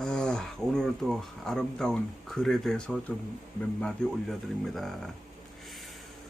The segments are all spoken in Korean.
아, 오늘은 또 아름다운 글에 대해서 좀 몇 마디 올려드립니다.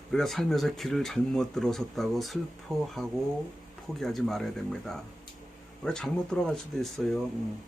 우리가 살면서 길을 잘못 들어섰다고 슬퍼하고 포기하지 말아야 됩니다. 우리가 잘못 들어갈 수도 있어요. 음.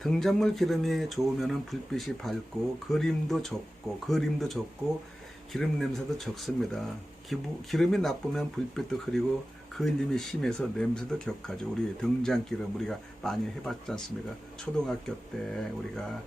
등잔물 기름이 좋으면 불빛이 밝고 그림도 적고 그림도 적고 기름 냄새도 적습니다. 기부, 기름이 나쁘면 불빛도 흐리고 그림이 심해서 냄새도 격하죠. 우리 등잔 기름 우리가 많이 해봤지 않습니까? 초등학교 때 우리가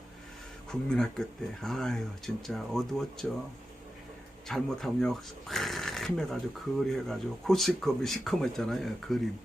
국민학교 때 아유 진짜 어두웠죠. 잘못하면요 힘해가지고 그리해가지고 고시컴이 시커멓잖아요. 그림.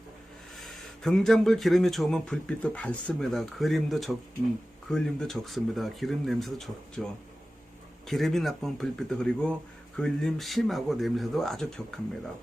등잔불 기름이 좋으면 불빛도 밝습니다. 그림도 적, 음, 그림도 적습니다. 기름 냄새도 적죠. 기름이 나쁜 불빛도 그리고 그림 심하고 냄새도 아주 격합니다.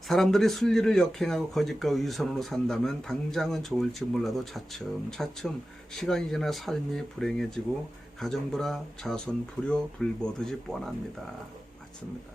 사람들이 순리를 역행하고 거짓과 위선으로 산다면 당장은 좋을지 몰라도 차츰 차츰 시간이 지나 삶이 불행해지고 가정부라 자손 불효 불보듯이 뻔합니다. 맞습니다.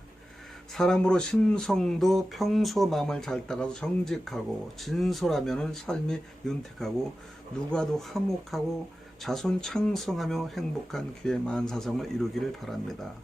사람으로 심성도 평소 마음을 잘 따라서 정직하고 진솔하면 삶이 윤택하고 누구와도 화목하고 자손 창성하며 행복한 귀의 만사성을 이루기를 바랍니다.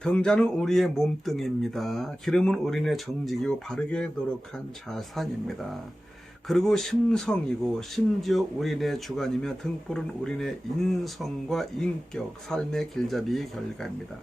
등자는 우리의 몸뚱입니다. 기름은 우리의 정직이고 바르게 노력한 자산입니다. 그리고 심성이고 심지어 우리네 주관이며 등불은 우리네 인성과 인격, 삶의 길잡이의 결과입니다.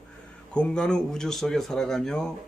공간은 우주 속에 살아가며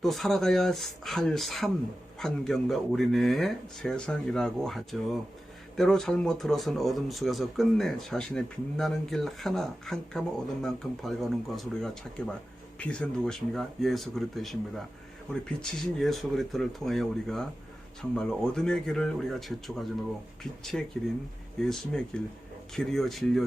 또 살아가야 할 삶, 환경과 우리네 세상이라고 하죠. 때로 잘못 들어선 어둠 속에서 끝내 자신의 빛나는 길 하나 한 칸을 얻은 만큼 밝아오는 것을 우리가 찾게 봐. 빛은 누구십니까? 예수 그리스도이십니다. 우리 빛이신 예수 그리스도를 통하여 우리가 정말로 어둠의 길을 우리가 재촉하지 말고 빛의 길인 예수의 길, 길이요 진리요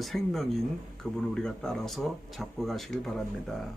생명인 그분을 우리가 따라서 잡고 가시길 바랍니다.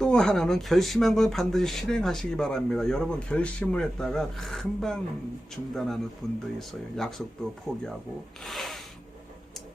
또 하나는 결심한 건 반드시 실행하시기 바랍니다. 여러분 결심을 했다가 금방 중단하는 분들이 있어요. 약속도 포기하고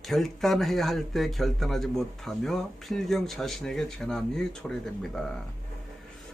결단해야 할 때 결단하지 못하며 필경 자신에게 재난이 초래됩니다.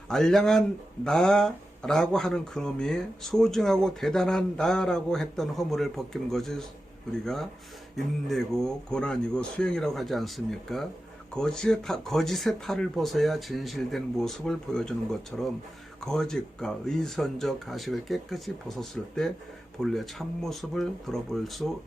알량한 나라고 하는 그놈이 소중하고 대단한 나라고 했던 허물을 벗기는 것이 우리가 인내고 고난이고 수행이라고 하지 않습니까? 거짓의, 타, 거짓의 탈을 벗어야 진실된 모습을 보여주는 것처럼 거짓과 의선적 가식을 깨끗이 벗었을 때 본래 참모습을 들어볼 수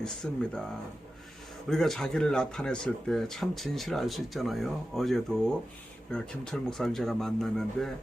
있습니다. 우리가 자기를 나타냈을 때 참 진실을 알 수 있잖아요. 어제도 김철 목사님 제가 만났는데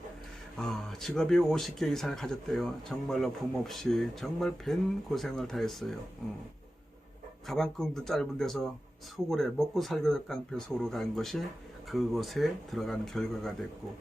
아, 직업이 50개 이상을 가졌대요. 정말로 봄 없이 정말 벤 고생을 다 했어요. 어. 가방끈도 짧은 데서 소굴에 먹고 살기 깡패 소로 간 것이 그곳에 들어간 결과가 됐고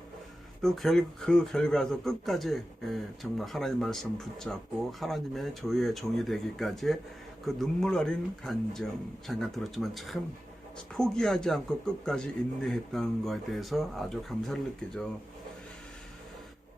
또그 결과도 끝까지 예, 정말 하나님 말씀 붙잡고 하나님의 조의 종이 되기까지 그 눈물 어린 간정 잠깐 들었지만 참 포기하지 않고 끝까지 인내했다는 것에 대해서 아주 감사를 느끼죠.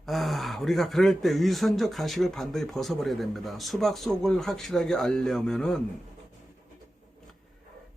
아, 우리가 그럴 때 위선적 가식을 반드시 벗어버려야 됩니다. 수박 속을 확실하게 알려면은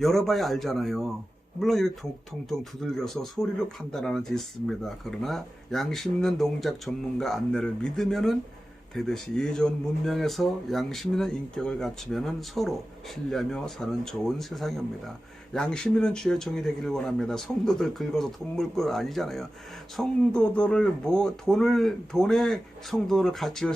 열어봐야 알잖아요. 물론 이렇게 통통 두들겨서 소리로 판단하는 지 있습니다. 그러나 양심 있는 농작 전문가 안내를 믿으면은 되듯이 예전 문명에서 양심 있는 인격을 갖추면은 서로 신뢰하며 사는 좋은 세상입니다. 양심 있는 주의 종이 되기를 원합니다. 성도들 긁어서 돈 물거 아니잖아요. 성도들을 뭐 돈을 돈의 성도를 가치를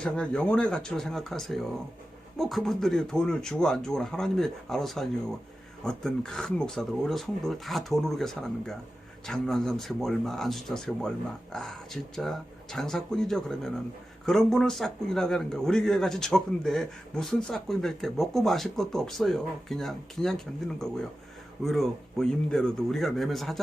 생각 영혼의 가치로 생각하세요. 뭐 그분들이 돈을 주고 안 주고는 하나님이 알아서 하려고 어떤 큰 목사들 오히려 성도를 다 돈으로 계산하는가? 장로한 세모 얼마 안수자 세모 얼마? 아 진짜 장사꾼이죠 그러면은. 그런 분을 싹꾼이라고 하는 거 우리 교회 같이 적은데 무슨 싹꾼이 될게? 먹고 마실 것도 없어요. 그냥 그냥 견디는 거고요. 의로 뭐 임대로도 우리가 내면서 하지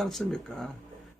않습니까?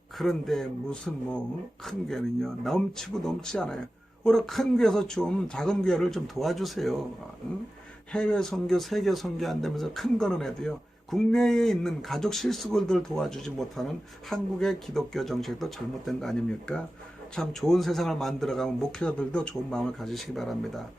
그런데 무슨 뭐 큰 교회는요 넘치고 넘치 않아요. 오히려 큰 교회에서 좀 작은 교회를 좀 도와주세요. 응? 해외 선교, 세계 선교 안 되면서 큰 거는 해도요. 국내에 있는 가족 실수들을 도와주지 못하는 한국의 기독교 정책도 잘못된 거 아닙니까? 참 좋은 세상을 만들어가면 목회자들도 좋은 마음을 가지시기 바랍니다.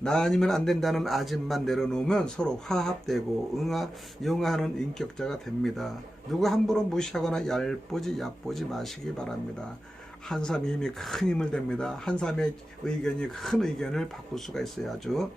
나 아니면 안 된다는 아집만 내려놓으면 서로 화합되고 응하, 영하는 인격자가 됩니다. 누구 함부로 무시하거나 얄보지 얕보지 마시기 바랍니다. 한 사람의 힘이 큰 힘을 됩니다. 한 사람의 의견이 큰 의견을 바꿀 수가. 아주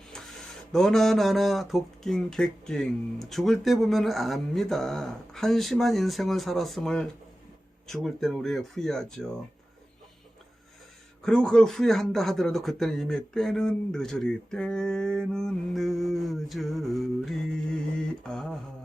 너나 나나 도끼 객깅 죽을 때 보면 압니다. 한심한 인생을 살았음을 죽을 때는 우리 후회하죠. 그리고 그걸 후회한다 하더라도 그때는 이미 때는 늦으리 때는 늦으리 아, 아.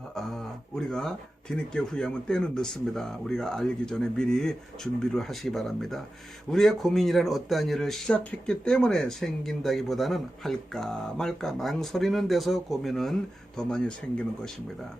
우리가 뒤늦게 후회하면 때는 늦습니다. 우리가 알기 전에 미리 준비를 하시기 바랍니다. 우리의 고민이란 어떠한 일을 시작했기 때문에 생긴다기보다는 할까 말까 망설이는 데서 고민은 더 많이 생기는 것입니다.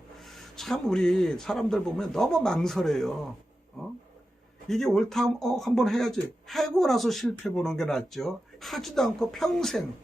참 우리 사람들 보면 너무 망설여요. 어? 이게 옳다 하면 어 한번 해야지 해고 나서 실패 보는 게 낫죠 하지도 않고 평생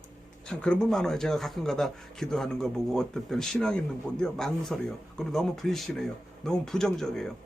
참 그런 분 많아요 제가 가끔 가다 기도하는 거 보고 어떤 때는 신앙 있는 분도요 망설여요 그리고 너무 불신해요 너무 부정적이에요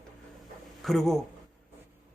그리고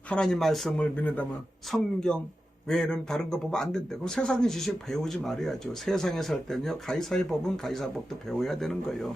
하나님 말씀을 믿는다면 성경 외에는 다른 거 보면 안 된다. 그럼 세상의 지식 배우지 말아야죠. 세상에 살 때는요, 가이사의 법은 가이사법도 배워야 되는 거예요.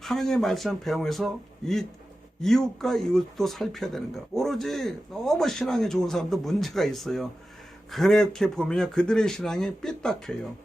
하나님의 말씀 배우면서 이 이웃과 이웃도 살펴야 되는 거. 오로지 너무 신앙이 좋은 사람도 문제가 있어요. 그렇게 보면 그들의 신앙이 삐딱해요.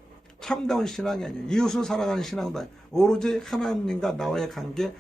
참다운 신앙이 아니에요. 이웃을 살아가는 신앙도. 오로지 하나님과 나와의 관계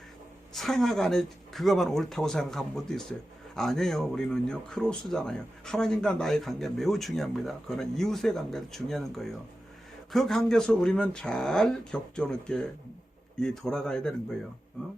상하 간에 그것만 옳다고 생각하는 분도 있어요. 아니에요. 우리는요. 크로스잖아요. 하나님과 나의 관계 매우 중요합니다. 그러나 이웃의 관계도 중요한 거예요. 그 관계에서 우리는 잘 격조 있게 이 돌아가야 되는 거예요. 어?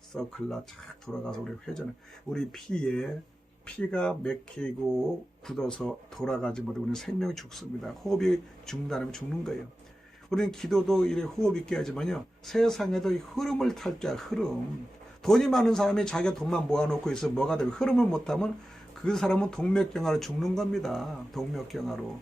서클라 착 돌아가서 우리 회전해. 우리 피에 피가 맥히고 굳어서 돌아가지 못해 우리는 생명이 죽습니다. 호흡이 중단하면 죽는 거예요. 우리는 기도도 이래 호흡 있게 하지만요. 세상에도 이 흐름을 탈줄 흐름. 돈이 많은 사람이 자기가 돈만 모아놓고 있어 뭐가 되고 흐름을 못하면 그 사람은 동맥경화로 죽는 겁니다. 동맥경화로.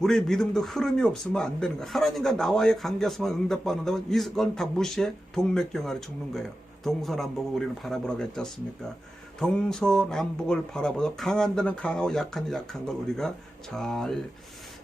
우리의 믿음도 흐름이 없으면 안 되는 거야. 하나님과 나와의 관계에서만 응답받는다면 이건 다 무시해 동맥경화로 죽는 거예요. 동서남북을 우리는 바라보라고 했지 않습니까? 동서남북을 바라보다 강한 데는 강하고 약한 데 약한 걸 우리가 잘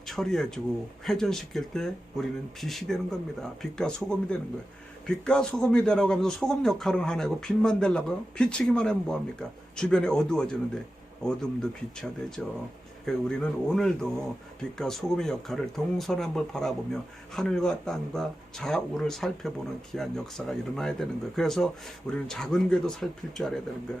처리해주고 회전시킬 때 우리는 빛이 되는 겁니다. 빛과 소금이 되는 거예요. 빛과 소금이 되라고 하면서 소금 역할은 하나고 빛만 되려고 비치기만 하면 뭐합니까? 주변에 어두워지는데 어둠도 비춰야 되죠. 그래서 우리는 오늘도 빛과 소금의 역할을 동서남북을 바라보며 하늘과 땅과 좌우를 살펴보는 귀한 역사가 일어나야 되는 거예요. 그래서 우리는 작은 교회도 살필 줄 알아야 되는 거예요.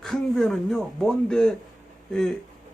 큰 교회는요, 먼데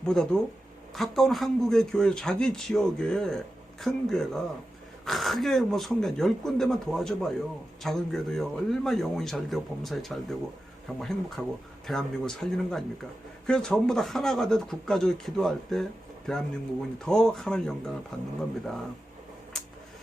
보다도 가까운 한국의 교회, 자기 지역에 큰 교회가 크게 뭐 성경 열 군데만 도와줘 봐요. 작은 교회도요, 얼마 영혼이 잘 되고 범사에 잘 되고 정말 행복하고 대한민국을 살리는 거 아닙니까? 그래서 전부 다 하나가 돼서 국가적으로 기도할 때 대한민국은 더 하나님 영광을 받는 겁니다.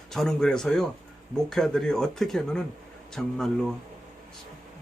저는 그래서요, 목회자들이 어떻게 하면은 정말로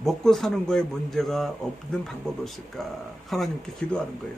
먹고 사는 거에 문제가 없는 방법이 없을까? 하나님께 기도하는 거예요.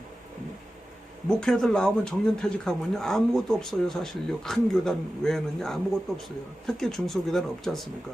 목회자들 나오면 정년퇴직하면요, 아무것도 없어요, 사실요. 큰 교단 외에는요, 아무것도 없어요. 특히 중소교단은 없지 않습니까?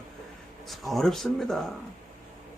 어렵습니다.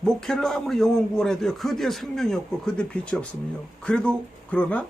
목회를 아무리 영혼 구원해도요, 그 뒤에 생명이 없고, 그 뒤에 빛이 없으면요. 그래도, 그러나,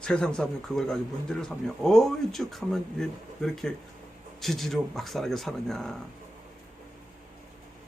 세상 사람은 그걸 가지고 문제를 삼며, 어이 쭉 하면 왜 이렇게 지지로 막살하게 사느냐.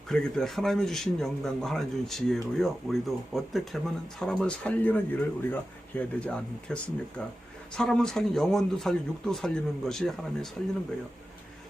그렇기 때문에 하나님이 주신 영광과 하나님 주신 지혜로요, 우리도 어떻게 하면 사람을 살리는 일을 우리가 해야 되지 않겠습니까? 사람을 살린, 영혼도 살리고, 육도 살리는 것이 하나님이 살리는 거예요.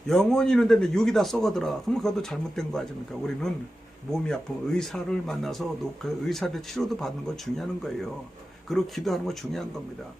영혼이 있는데 내 육이 다 썩어들어. 그럼 그것도 잘못된 거 아닙니까? 우리는 몸이 아픈 의사를 만나서 그 의사한테 치료도 받는 거 중요한 거예요. 그리고 기도하는 거 중요한 겁니다.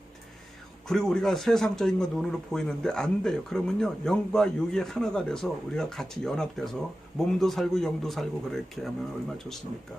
그리고 우리가 세상적인 거 눈으로 보이는데 안 돼요. 그러면요, 영과 육이 하나가 돼서 우리가 같이 연합돼서 몸도 살고 영도 살고 그렇게 하면 얼마나 좋습니까?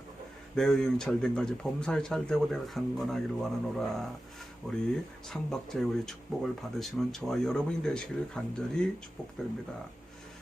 내 의용 잘된 거지 범사에 잘 되고 내가 강건하기를 원하노라. 우리 삼박자의 우리 축복을 받으시는 저와 여러분이 되시기를 간절히 축복드립니다.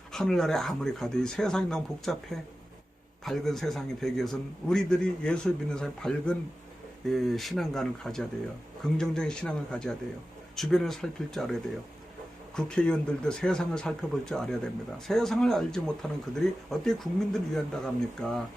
하늘 아래 아무리 가도 이 세상이 너무 복잡해. 밝은 세상이 되기 위해서는 우리들이 예수를 믿는 사람이 밝은 예, 신앙관을 가져야 돼요. 긍정적인 신앙을 가져야 돼요. 주변을 살필 줄 알아야 돼요. 국회의원들도 세상을 살펴볼 줄 알아야 됩니다. 세상을 알지 못하는 그들이 어떻게 국민들을 위한다고 합니까?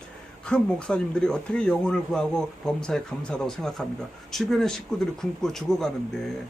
큰 목사님들이 어떻게 영혼을 구하고 범사에 감사하다고 생각합니까? 주변의 식구들이 굶고 죽어가는데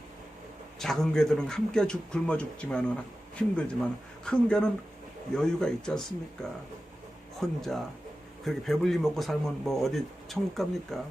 작은 개들은 함께 죽, 굶어 죽지만은 힘들지만 큰 개는 여유가 있지 않습니까? 혼자 그렇게 배불리 먹고 살면 뭐 어디 천국 갑니까?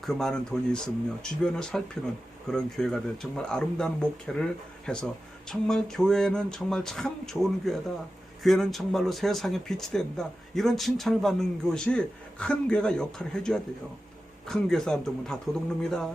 그 많은 돈이 있으며 주변을 살피는 그런 교회가 될 정말 아름다운 목회를 해서 정말 교회는 정말 참 좋은 교회다. 교회는 정말로 세상의 빛이 된다. 이런 칭찬을 받는 것이 큰 교회가 역할을 해줘야 돼요. 큰 교회 사람들은 다 도둑놈이다.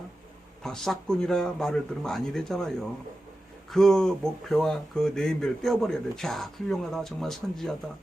다 싹군이라 말을 들으면 아니 되잖아요. 그 목표와 그 네임벨을 떼어버려야 돼. 자, 훌륭하다. 정말 선지자다.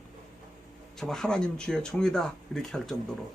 정말 하나님 주의 종이다. 이렇게 할 정도로.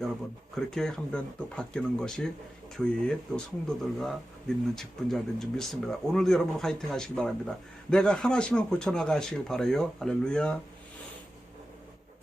여러분, 그렇게 한번 또 바뀌는 것이 교회의 또 성도들과 믿는 직분자들인 줄 믿습니다. 오늘도 여러분 화이팅 하시기 바랍니다. 내가 하나씩만 고쳐나가시길 바라요. 할렐루야.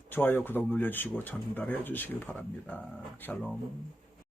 좋아요, 구독 눌러주시고 전달해 주시길 바랍니다. 샬롬.